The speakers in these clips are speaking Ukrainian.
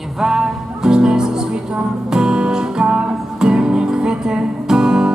І десь у світом шукав дивні квіти,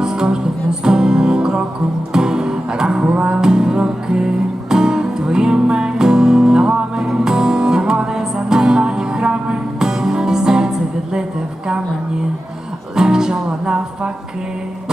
з кожним наступним кроком рахував роки. Твоїми ногами, нагони занедбані храми, серце відлите в камені, легчало навпаки.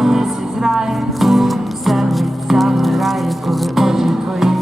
Сховатись із раю Серце замирає, коли очі твої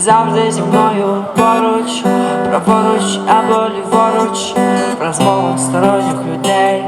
завжди зі мною поруч, праворуч або ліворуч, в розмовах сторонніх людей.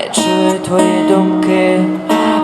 Я чую твої думки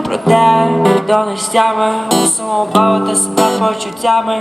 про те, відомостями, мусимо бавити себе почуттями.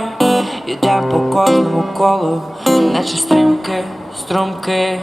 Ідем по кожному колу, наче стрімки, струмки.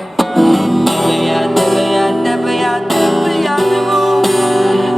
Я, тебе я, тебе я, тебе я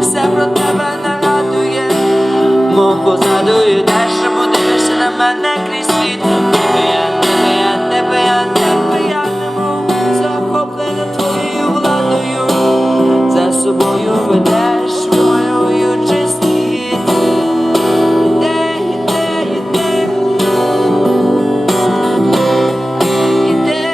все про тебе нагадує. Мов позаду йдеш, Mane Cristo